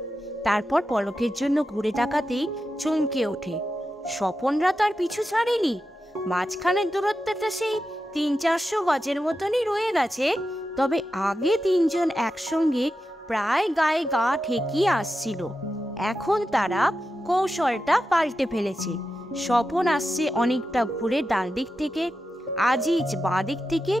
তারপর পলকের জন্য ঘুরে তাকাতেই চমকে ওঠে। স্বপনরা তার পিছু ছাড়েনি। মাঝখানের দূরত্বটা সেই তিন চারশো গজের মতনই রয়ে গেছে। তবে আগে তিনজন একসঙ্গে প্রায় গায়ে গা ঠেকিয়ে আসছিল। এখন তারা কৌশলটা পাল্টে ফেলেছে। স্বপন আসছে অনেকটা ঘুরে ডান দিক থেকে, আজিজ বাঁ দিক থেকে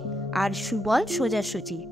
আর সুবল সোজাসুজি।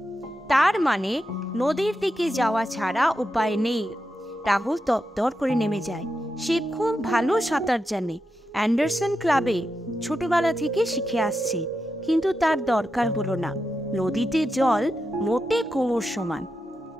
তার মানে নদীর দিকে যাওয়া ছাড়া উপায় নেই। রাহুল তপ্তর করে নেমে যায়। সে খুব ভালো সাঁতার জানে। অ্যান্ডারসন ক্লাবে ছোটবেলা থেকে শিখে আসছে। কিন্তু তার দরকার হলো না। নদীতে জল মোটে কোমর সমান।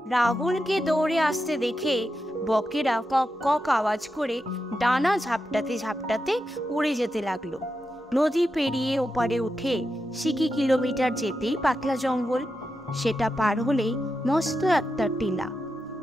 রাহুলকে দৌড়ে আসতে দেখে বকেরা কক কক আওয়াজ করে ডানা ঝাপটাতে ঝাপটাতে উড়ে যেতে লাগল। নদী পেরিয়ে ওপারে উঠে সিকি কিলোমিটার যেতেই পাতলা জঙ্গল। সেটা পার হলেই মস্ত একটা টিলা।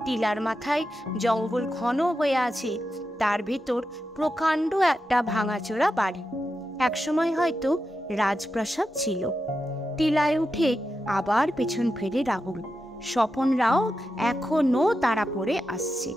টিলার মাথায় জঙ্গল ঘন হয়ে আছে, তার ভেতর প্রকাণ্ড একটা ভাঙাচোরা বাড়ি। একসময় হয়তো রাজপ্রাসাদ ছিল। টিলায় উঠে আবার পেছন ফেরে রাহুল। স্বপনরাও এখনও তারা পড়ে আসছে।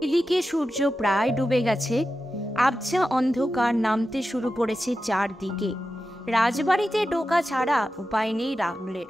এদিকে সূর্য প্রায় ডুবে গেছে। আবছা অন্ধকার নামতে শুরু করেছে চারদিকে। রাজবাড়িতে ঢোকা ছাড়া উপায় নেই রাহুলের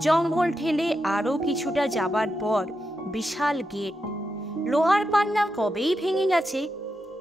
জঙ্গল ঠেলে আরও কিছুটা যাবার পর বিশাল গেট। লোহার পান্না কবেই ভেঙে গেছে?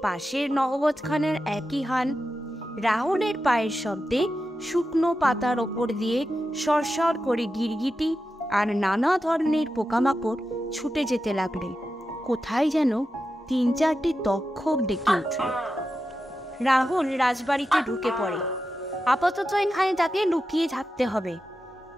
পাশের নহবতখানার একই হান। রাহুলের পায়ের শব্দে শুকনো পাতার ওপর দিয়ে সরসর করে গিরগিটি আর নানা ধরনের পোকামাকড় ছুটে যেতে লাগলে। কোথায় যেন তিন চারটি তক্ষক ডেকে উঠল রাহুল রাজবাড়িতে ঢুকে পড়ে। আপাতত এখানে তাকে লুকিয়ে থাকতে হবে।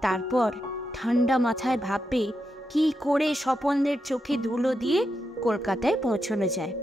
তারপর ঠান্ডা মাথায় ভাববে কি করে স্বপনদের চোখে ধুলো দিয়ে কলকাতায় পৌঁছানো যায়।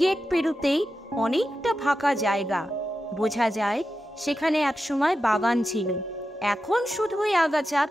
গেট পেরুতেই অনেকটা ফাঁকা জায়গা। বোঝা যায় সেখানে একসময় বাগান ছিল। এখন শুধুই আগাছা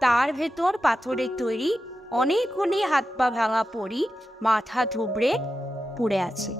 তার ভেতর পাথরের তৈরি অনেকগুলি হাত পা ভাঙা পড়ি মাথা থুবড়ে পড়ে আছে।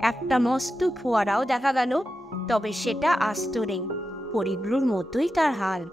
একটা মস্ত ফোয়ারাও দেখা গেল, তবে সেটা আস্ত নেই। পরিগুলোর মতোই তার হাল।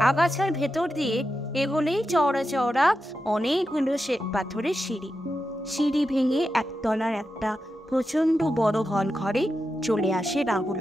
আগাছার ভেতর দিয়ে এগোলেই চওড়া চওড়া অনেকগুলো সে পাথরের সিঁড়ি। সিঁড়ি ভেঙে একতলার একটা প্রচণ্ড বড় হল ঘরে চলে আসে রাহুল।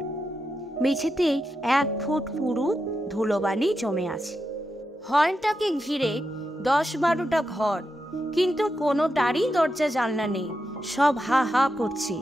মেঝেতে এক ফুট পুরু ধুলোবালি জমে আছে। হলটাকে ঘিরে দশ বারোটা ঘর, কিন্তু কোনোটারই দরজা জানলা নেই। সব হা হা করছে।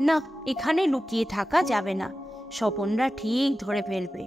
না, এখানে লুকিয়ে থাকা যাবে না। স্বপনরা ঠিক ধরে ফেলবে।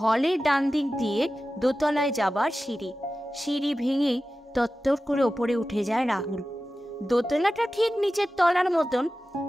হলের ডান দিক দিয়ে দোতলায় যাবার সিঁড়ি। সিঁড়ি ভেঙে তত্তর করে ওপরে উঠে যায় রাহুল। দোতলাটা ঠিক নিচের তলার মতন।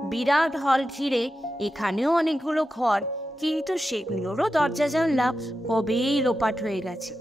বিরাট হল ঘিরে এখানেও অনেকগুলো ঘর, কিন্তু সেগুলোরও দরজা জানলা কবেই লোপাট হয়ে গেছে।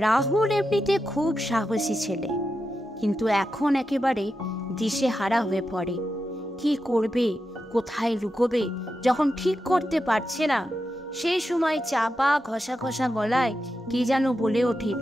রাহুল এমনিতে খুব সাহসী ছেলে কিন্তু এখন একেবারে দিশে হারা হয়ে পড়ে। কি করবে কোথায় লুকোবে যখন ঠিক করতে পারছে না সেই সময় চাপা ঘষা ঘষা গলায় কে যেন বলে ওঠে।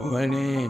ওখানে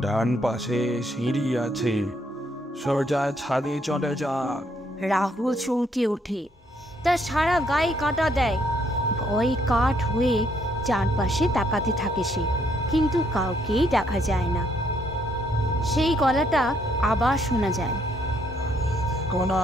ডান পাশে সিঁড়ি আছে সোজা ছাদে চলে যা। রাহুল চমকে ওঠে তার সারা গায়ে কাঁটা দেয়। ভয় কাঠ হয়ে চারপাশে তাকাতে থাকে সে কিন্তু কাউকেই দেখা যায় না। সেই গলাটা আবার শোনা যায়। কোনা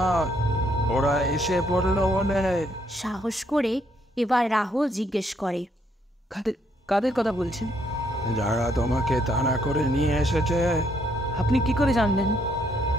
ওরা এসে পড়ল বলে সাহস করে এবার রাহুল জিজ্ঞেস করে কাদের কাদের কথা বলছেন? যারা তোমাকে তাড়া করে নিয়ে এসেছে। আপনি কি করে জানলেন?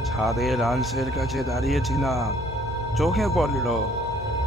ছাদে লাঞ্চের কাছে দাঁড়িয়েছিলাম চোখে পড়ল।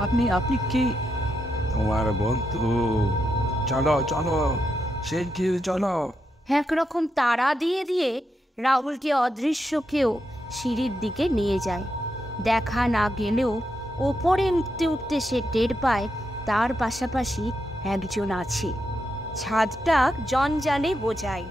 আপনি আপনি কি? তোমার বন্ধু। চলো চলো চলো। একরকম তাড়া দিয়ে দিয়ে রাহুলকে অদৃশ্য কেউ সিঁড়ির দিকে নিয়ে যায়। দেখা না গেলেও ওপরে উঠতে উঠতে সে টের পায় তার পাশাপাশি একজন আছে। ছাদটা জঞ্জালে বোঝায়।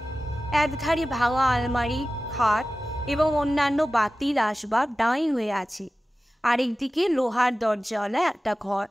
একধারে ভাঙা আলমারি, খাট এবং অন্যান্য বাতিল আসবাব ডাঁই হয়ে আছে। আরেকদিকে লোহার দরজাওয়ালা একটা ঘর।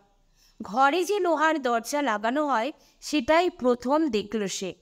ঘরে যে লোহার দরজা লাগানো হয় সেটাই প্রথম দেখল সে।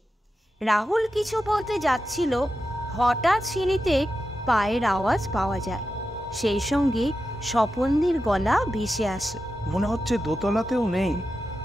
রাহুল কিছু বলতে যাচ্ছিল হঠাৎ সিঁড়িতে পায়ের আওয়াজ পাওয়া যায়। সেই সঙ্গে স্বপনদের গলা ভেসে আসে। মনে হচ্ছে দোতলাতেও নেই।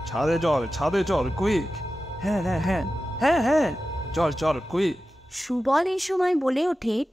ছাদে চল ছাদে চল কুইক। হ্যাঁ হ্যাঁ হ্যাঁ হ্যাঁ হ্যাঁ চল চল কুইক। সুবল এই সময় বলে ওঠে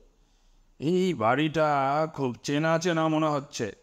এই বাড়িটা খুব চেনা চেনা মনে হচ্ছে।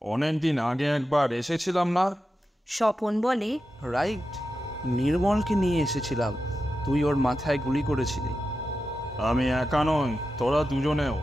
অনেক দিন আগে একবার এসেছিলাম না? স্বপন বলে রাইট নির্মলকে নিয়ে এসেছিলাম। তুই ওর মাথায় গুলি করেছিলি। আমি একা নই তোরা দুজনেও।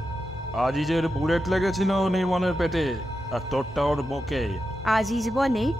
আজিজের বুলেট লেগেছিল নির্মলের পেটে আর তোরটা ওর বুকে। আজিজ বলে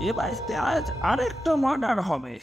এ বাড়িতে আজ আরেকটা মার্ডার হবে।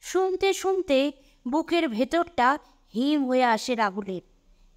শুনতে শুনতে বুকের ভেতরটা হিম হয়ে আসে রাহুলের।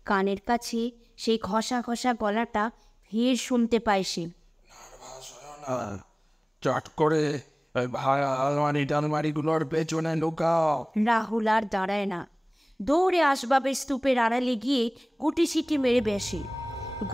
কানের কাছে সেই ঘষা ঘষা গলাটা ফের শুনতে পায় সে। চট করে আলমারি টালমারিগুলোর পেছনে ঢুকাও রাহুল আর দাঁড়ায় না। দৌড়ে আসবাবের স্তূপের আড়ালে গিয়ে গুটি সিটি মেরে বেসে।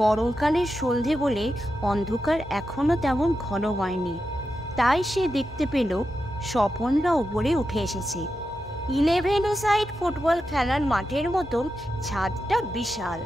গরমকালের সন্ধে বলে অন্ধকার এখনও তেমন ঘন হয়নি। তাই সে দেখতে পেল স্বপনরা উপরে উঠে এসেছে। ইলেভেন সাইড ফুটবল খেলার মাঠের মতন ছাদটা বিশাল।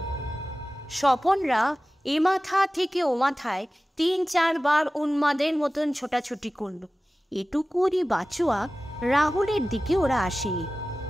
স্বপনরা এ মাথা থেকে ও মাথায় তিন চারবার উন্মাদের মতন ছোটাছুটি করল। এটুকুরই বাচুয়া রাহুলের দিকে ওরা আসেনি।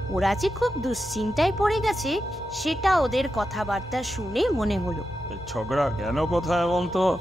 ওরা যে খুব দুশ্চিন্তায় পড়ে গেছে সেটা ওদের কথাবার্তা শুনে মনে হলো। ঝগড়া কেন কোথায় বলতো?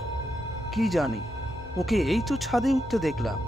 কি জানি ওকে এই তো ছাদে উঠতে দেখলাম।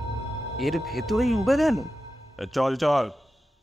এর ভেতরেই উবে গেল। চল চল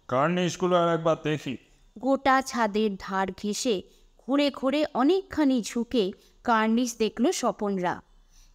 কার্নি স্কুলে আর একবার দেখি। গোটা ছাদের ধার ঘেঁষে ঘুরে ঘুরে অনেকখানি ঝুঁকে কার্নিস দেখল স্বপনরা।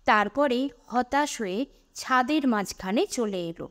তারপরে হতাশ হয়ে ছাদের মাঝখানে চলে এলো।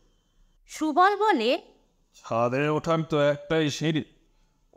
সুবল বলে ছাদে ওঠার তো একটাই সিঁড়ি।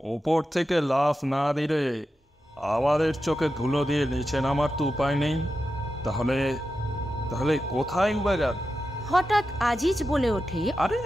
ওপর থেকে লাফ না দিলে আমাদের চোখে ধুলো দিয়ে নিচে নামার তো উপায় নেই। তাহলে তাহলে কোথায় উবে গেল হঠাৎ আজিজ বলে ওঠে আরে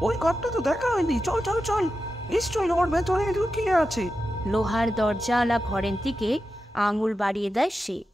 ওই ঘরটা তো দেখা হয়নি। চল চল চল। নিশ্চয়ই ওর ভেতরে লুকিয়ে আছে। লোহার দরজাওয়ালা ঘরের দিকে আঙুল বাড়িয়ে দেয় সে।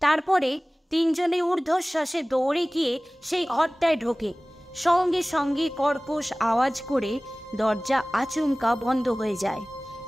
তারপরে তিনজনে ঊর্ধ্বশ্বাসে দৌড়ে গিয়ে সেই ঘরটায় ঢোকে। সঙ্গে সঙ্গে কর্কশ আওয়াজ করে দরজা আচমকা বন্ধ হয়ে যায়।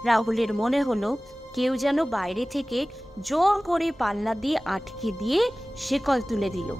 রাহুলের মনে হলো কেউ যেন বাইরে থেকে জোর করে পাল্লা দিয়ে আটকে দিয়ে শেকল তুলে দিল।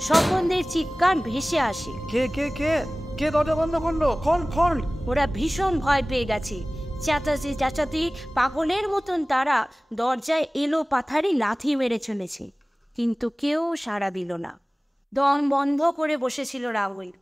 স্বপনদের চিৎকার ভেসে আসে। কে কে কে? কে দরজা বন্ধ করল? খোল খোল! ওরা ভীষণ ভয় পেয়ে গেছে। চেঁচাতে চেঁচাতে পাগলের মতন তারা দরজায় এলো পাথারি লাথি মেরে চলেছে। কিন্তু কেউ সাড়া দিল না। দম বন্ধ করে বসেছিল রাহুল।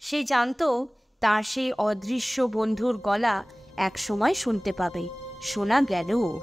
সে জানতো তার সেই অদৃশ্য বন্ধুর গলা একসময় শুনতে পাবে। শোনা গেল।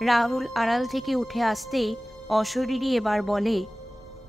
রাহুল আড়াল থেকে উঠে আসতেই অশরীরী এবার বলে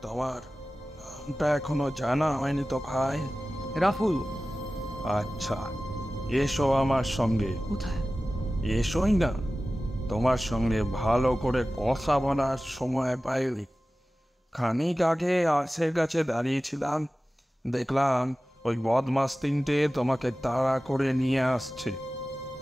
তোমার নামটা এখনও জানা হয়নি তো ভাই। রাহুল। আচ্ছা। এসো আমার সঙ্গে। কোথায়? এসোই না। তোমার সঙ্গে ভালো করে কথা বলার সময় পাইনি। খানিক আগে আশের কাছে দাঁড়িয়েছিলাম। দেখলাম ওই বদমাস তিনটে তোমাকে তাড়া করে নিয়ে আসছে।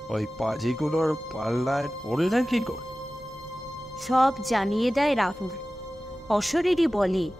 ওই পাজিগুলোর পাল্লায় পড়লে কি করে? সব জানিয়ে দেয় রাহুল। অশরীরী বলে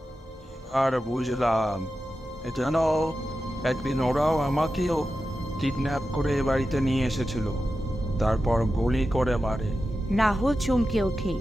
আর বুঝলাম। এ যেন একদিন ওরাও আমাকেও কিডন্যাপ করে এ বাড়িতে নিয়ে এসেছিল। তারপর গুলি করে মারে। রাহুল চমকে ওঠে।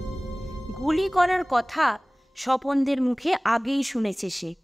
গুলি করার কথা স্বপনদের মুখে আগেই শুনেছে সে।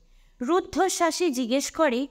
রুদ্ধশ্বাসে জিজ্ঞেস করে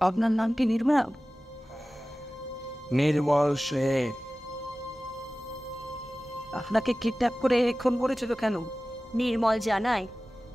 আপনার নাম কি নির্মলা? নির্মল শেখ আপনাকে কিডন্যাপ করে খুন করেছিল কেন? নির্মল জানায়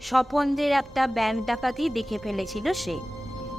স্বপনদের একটা ব্যাংক ডাকাতি দেখে ফেলেছিল সে।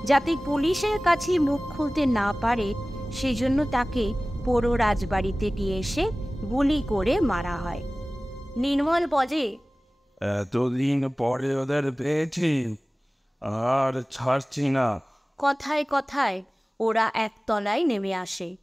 যাতে পুলিশের কাছে মুখ খুলতে না পারে সেজন্য তাকে পোড়ো রাজবাড়িতে নিয়ে এসে গুলি করে মারা হয়। নির্মল বলে এতদিন পরে ওদের পেয়েছি আর ছাড়ছি না। কথায় কথায় ওরা একতলায় নেমে আসে।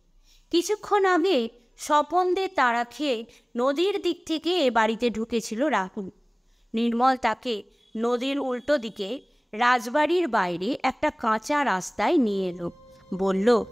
কিছুক্ষণ আগে স্বপনদের তাড়া খেয়ে নদীর দিক থেকে এ বাড়িতে ঢুকেছিল রাহুল। নির্মল তাকে নদীর উল্টো দিকে রাজবাড়ির বাইরে একটা কাঁচা রাস্তায় নিয়ে এলো। বলল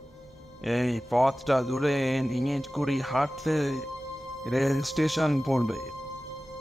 এই পথটা দূরে নিয়ে হাঁটলে রেল স্টেশন পড়বে।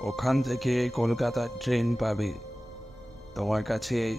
ওখান থেকে কলকাতার ট্রেন পাবে। তোমার কাছে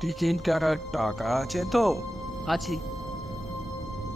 টিকিট কাটার টাকা আছে তো? আছি।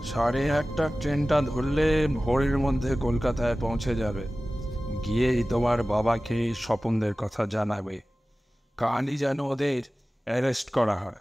সাড়ে আটটা ট্রেনটা ধরলে ভোরের মধ্যে কলকাতায় পৌঁছে যাবে। গিয়েই তোমার বাবাকে স্বপনদের কথা জানাবে। কালই যেন ওদের অ্যারেস্ট করা হয়।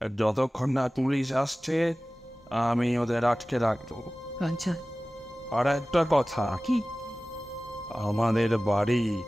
আর যতক্ষণ না পুলিশ আসছে আমি ওদের আটকে রাখব। আচ্ছা। আর একটা কথা। কি? আমাদের বাড়ি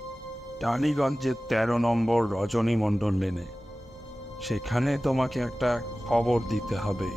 টালিগঞ্জের তেরো নম্বর রজনী মণ্ডল লেনে। সেখানে তোমাকে একটা খবর দিতে হবে।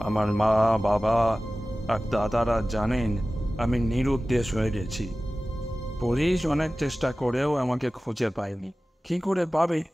আমার মা বাবা আর দাদারা জানেন আমি নিরুদ্দেশ হয়ে গেছি। পুলিশ অনেক চেষ্টা করেও আমাকে খুঁজে পায়নি। কি করে পাবে?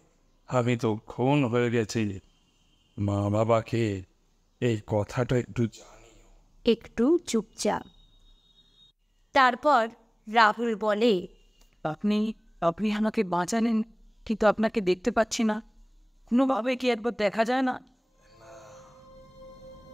আমি তো খুন হয়ে গেছি মা বাবাকে এই কথাটা একটু একটু চুপচাপ। তারপর রাহুল বলে আপনি আপনি আমাকে বাঁচালেন কিন্তু আপনাকে দেখতে পাচ্ছি না। কোনোভাবে কি একবার দেখা যায় না?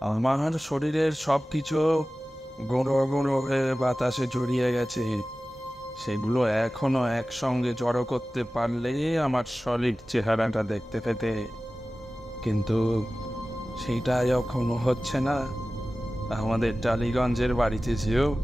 আমার শরীরের সব কিছু গুঁড়ো গুঁড়ো হয়ে বাতাসে জড়িয়ে গেছে। সেগুলো এখনও একসঙ্গে জড়ো করতে পারলে আমার সলিড চেহারাটা দেখতে পেতে। কিন্তু সেটা এখনও হচ্ছে না। আমাদের টালিগঞ্জের বাড়িতে যেও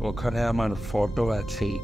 ওখানে আমার ফটো আছে।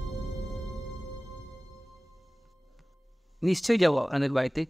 নিশ্চয়ই যাব আপনাদের বাড়িতে।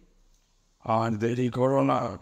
আর দেরি করো না।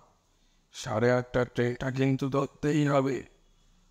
সাড়ে আটটা ট্রেনটা কিন্তু ধরতেই হবে।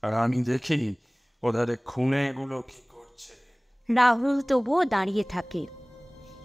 আর আমি দেখি ওদের খুনে এগুলো কি রাহুল তবুও দাঁড়িয়ে থাকে।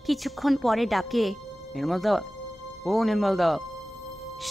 কিছুক্ষণ পরে ডাকে নির্মল দা ও নির্মল দা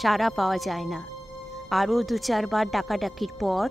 সাড়া পাওয়া যায় না। আরও দু চারবার ডাকাডাকির পর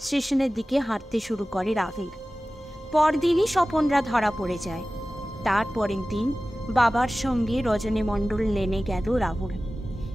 স্টেশনের দিকে হাঁটতে শুরু করে রাহুল। পরদিনই স্বপনরা ধরা পড়ে যায়। তারপরের দিন বাবার সঙ্গে রজনী মণ্ডল লেনে গেল রাহুল।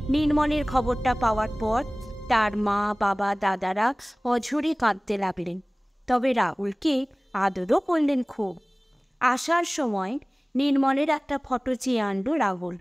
নির্মলের খবরটা পাওয়ার পর তার মা বাবা দাদারা অঝরে কাঁদতে লাগলেন। তবে রাহুলকে আদরও করলেন খুব। আসার সময় নির্মলের একটা ফটো চেয়ে আনলো রাহুল।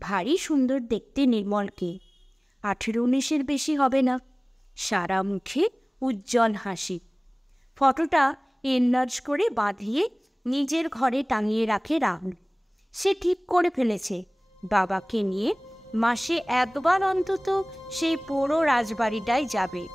ভারী সুন্দর দেখতে নির্মলকে। আঠেরো উনিশের বেশি হবে না। সারা মুখে উজ্জ্বল হাসি। ফটোটা এনলার্জ করে বাঁধিয়ে নিজের ঘরে টাঙিয়ে রাখে রাহুল। সে ঠিক করে ফেলেছে। বাবাকে নিয়ে মাসে একবার অন্তত সেই পুরো রাজবাড়িটায় যাবে।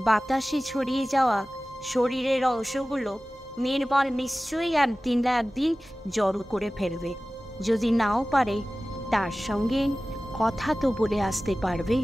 বাতাসে ছড়িয়ে যাওয়া শরীরের অংশগুলো নির্মল নিশ্চয়ই একদিন না একদিন জড়ো করে ফেলবে। যদি নাও পারে, তার সঙ্গে কথা তো বলে আসতে পারবে।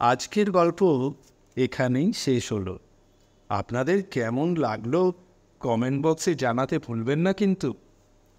আজকের গল্প এখানেই শেষ হলো। আপনাদের কেমন লাগল কমেন্ট বক্সে জানাতে ভুলবেন না কিন্তু।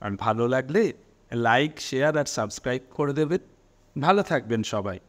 আর ভালো লাগলে লাইক শেয়ার আর সাবস্ক্রাইব করে দেবেন। ভালো থাকবেন সবাই।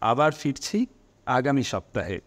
আবার ফিরছি আগামী সপ্তাহে।